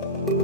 you